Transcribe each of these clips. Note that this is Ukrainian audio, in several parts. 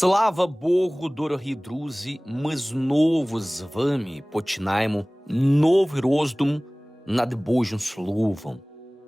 Слава Богу, дорогі друзі! Ми знову з вами починаємо новий роздум над Божим Словом.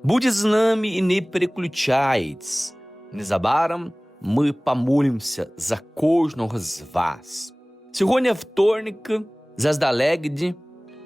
Будьте з нами і не переключайтесь. Незабаром ми помолимося за кожного з вас. Сьогодні вторник, заздалегідь,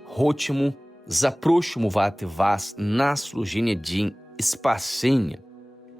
хочемо запрошувати вас на служіння День Спасіння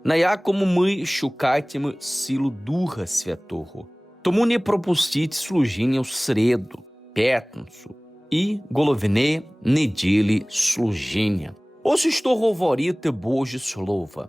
на якому ми шукатиме силу Духа Святого. Тому не пропустіть служіння в середу, п'ятницю і головне неділі служіння. Ось що говорить Боже Слово.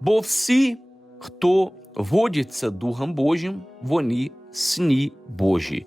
Бо всі, хто водиться Духом Божим, вони сні Божі,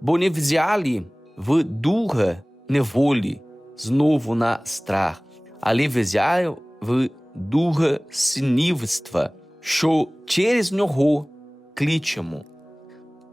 бо не взяли в Духа неволі знову на страх, але взяли в духа синівства, що через нього кличемо.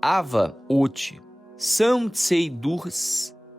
Ава очі, сам цей дух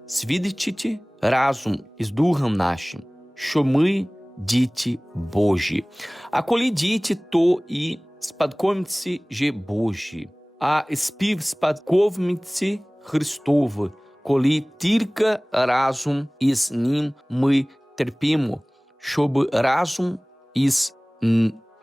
свідчить разом із духом нашим, що ми діти Божі. А коли діти, то і спадкомці же Божі, а співспадковниці Христові, коли тільки разом із ним ми терпимо, щоб разом із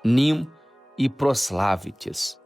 ним і прославитись.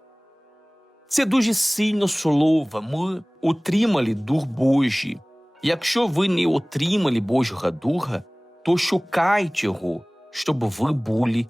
Це дуже сильно слово. Ми отримали Дух Божий. Якщо ви не отримали Божого Духа, то шукайте його, щоб ви були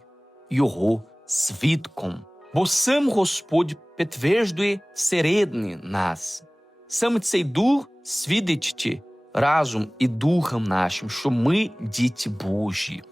його свідком. Бо сам Господь підтверджує всередині нас. Саме цей дух свідчить разом і духом нашим, що ми діти Божі.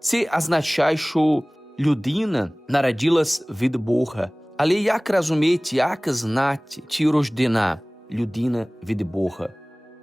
Це означає, що людина народилась від Бога. Але як розуміти, як знати, чи рождена людина від Бога?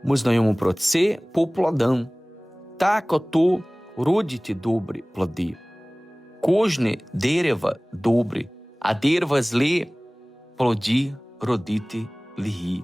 Ми знаємо про це по плодам. Так ото родите добрі плоди. Кожне дерево добре, а дерево зле плоді родити лігі.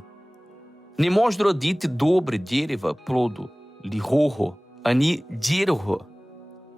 Не може родити добре дерево плоду лігого, ані дерево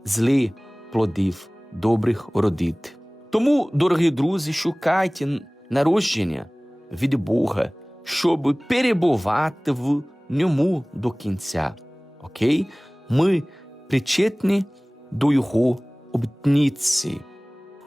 злі плодів добрих родити. Тому, дорогі друзі, шукайте народження від Бога, щоб перебувати в ньому до кінця. Окей? Ми причетні до Його обітниці.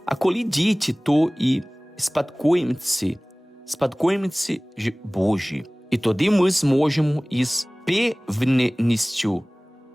А коли діти, то і спадкоємці, спадкоємці Божі. І тоді ми зможемо із певністю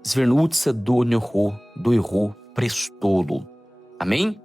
звернутися до нього, до його престолу. Амінь.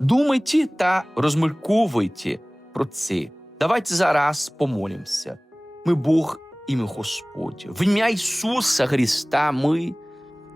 Думайте та розмірковуйте про це. Давайте зараз помолимося. Ми Бог і ми Господь. В ім'я Ісуса Христа ми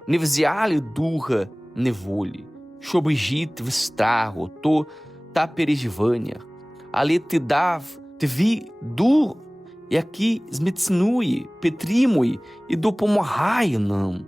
не взяли духа неволі, щоб жити в страху то та переживаннях, але ти дав твій дух, який зміцнує, підтримує і допомагає нам.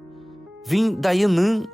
Він дає нам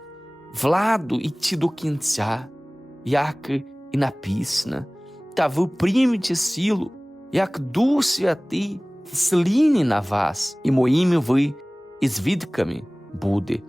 владу йти до кінця, як і написано. Та ви приймете силу, як Дух Святий сліні на вас, і моїми ви і звідками буде.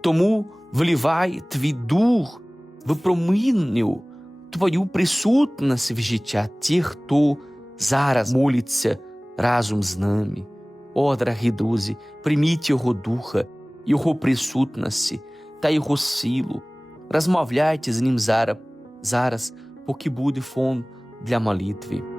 Тому вливай твій дух, випромінюв твою присутність в життя тих, хто зараз молиться разом з нами. О, дорогі друзі, прийміть Його Духа, Його присутності та Його силу. Розмовляйте з ним зараз, зараз, поки буде фон для молитви.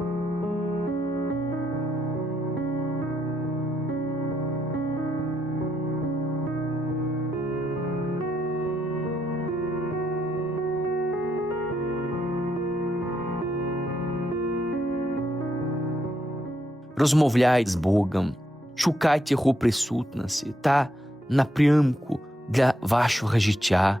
Розмовляйте з Богом, шукайте Його присутності та напрямку для вашого життя.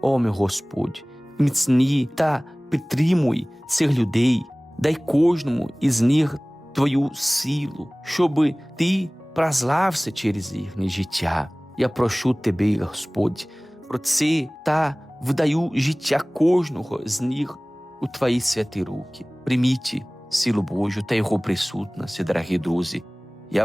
О, мій Господь, міцні та підтримуй цих людей, дай кожному із них твою силу, щоб ти прослався через їхнє життя. Я прошу тебе, Господь, про це та вдаю життя кожного з них у твої святі руки. Прийміть силу Божу та його присутність, дорогі друзі. Я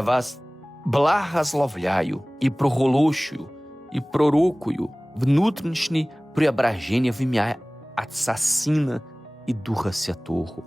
вас благословляю і проголошую, і пророкую внутрішнє преображення в ім'я Отця Сина і Духа Святого.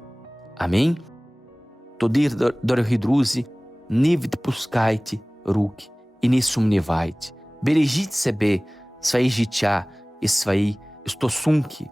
Амінь. Тоді, дор- дорогі друзі, не відпускайте руки і не сумнівайте. Бережіть себе, своє життя і свої стосунки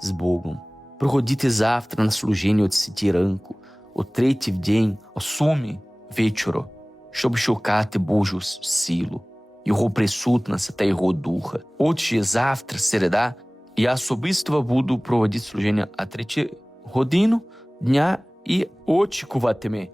з Богом. Приходіть завтра на служіння о 10 ранку, о третій в день, о сумі вечора, щоб шукати Божу силу, Його присутність та Його духа. Отже, завтра, середа, я особисто буду проводити служіння о 3 годину дня і очікуватиме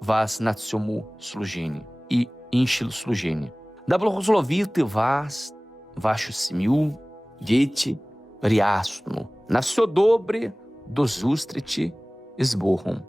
вас на цьому служінні і інші служіння. Да благословити вас, вашу сім'ю, діти, рясно. На все добре, до зустрічі з Богом.